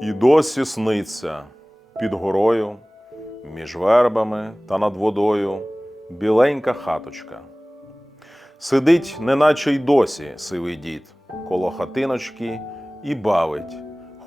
І досі сниться під горою, між вербами та над водою біленька хаточка. Сидить, неначе й досі сивий дід, коло хатиночки і бавить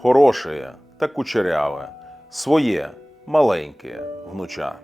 хорошеє та кучеряве, своє маленьке внуча.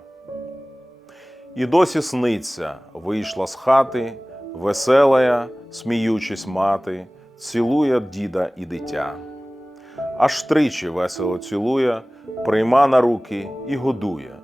І досі сниться, вийшла з хати, веселая, сміючись мати, цілує діда і дитя. Аж тричі весело цілує, прийма на руки і годує,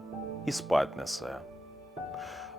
і спать несе.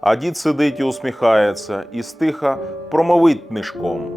А дід сидить і усміхається, і стиха промовить нишком.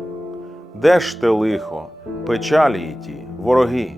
Де ж те лихо, печалі й ті, вороги?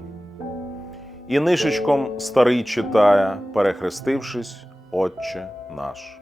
І нишечком старий читає, перехрестившись, Отче наш.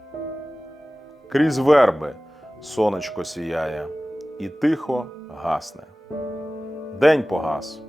Крізь верби сонечко сіяє, і тихо гасне. День погас,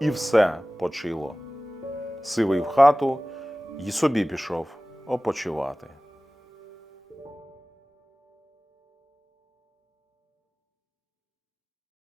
і все почило. Сивий в хату й собі пішов опочивати.